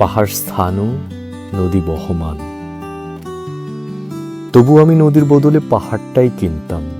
পাহাড় স্থানও নদী বহমান। তবু আমি নদীর বদলে পাহাড়টাই কিনতাম।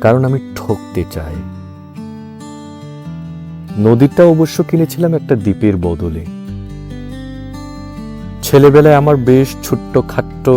কারণ আমি ঠকতে চাই। নদীটা অবশ্য কিনেছিলাম একটা দ্বীপের বদলে। ছেলেবেলায় আমার বেশ ছোট্ট খাট্ট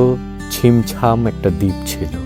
ছিমছাম একটা দ্বীপ ছিল।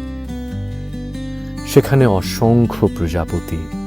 সেখানে অসংখ্য প্রজাপতি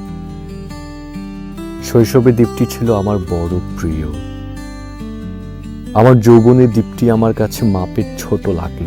শৈশবে দ্বীপটি ছিল আমার বড় প্রিয়। আমার যৌবনের দ্বীপটি আমার কাছে মাপের ছোট লাগল।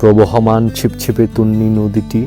প্রবহমান ছিপছিপে তুন্নি নদীটি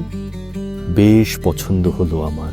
বেশ পছন্দ হলো আমার।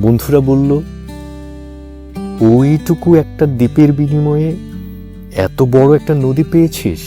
বন্ধুরা বলল, ওইটুকু একটা দ্বীপের বিনিময়ে এত বড় একটা নদী পেয়েছিস?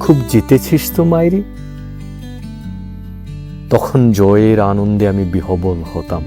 খুব জিতেছিস তো মাইরি। তখন জয়ের আনন্দে আমি বিহবল হতাম।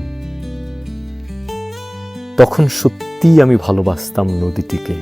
তখন সত্যিই আমি ভালোবাসতাম নদীটিকে।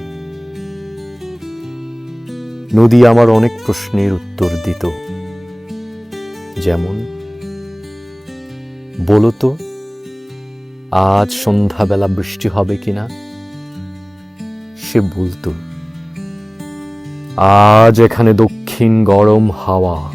নদী আমার অনেক প্রশ্নের উত্তর দিত। যেমন, বলো তো, আজ সন্ধ্যাবেলা বৃষ্টি হবে কিনা? সে বলতো, আজ এখানে দক্ষিণ গরম হাওয়া।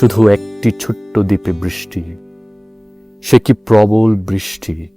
শুধু একটি ছোট্ট দ্বীপে বৃষ্টি। সে কি প্রবল বৃষ্টি,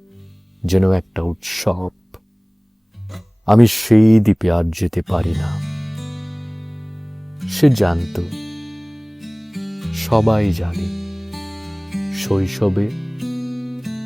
যেন একটা উৎসব? আমি সেই দ্বীপে আর যেতে পারি না। সে জানত, সবাই জানে, শৈশবে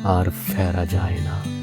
আর ফেরা যায় না।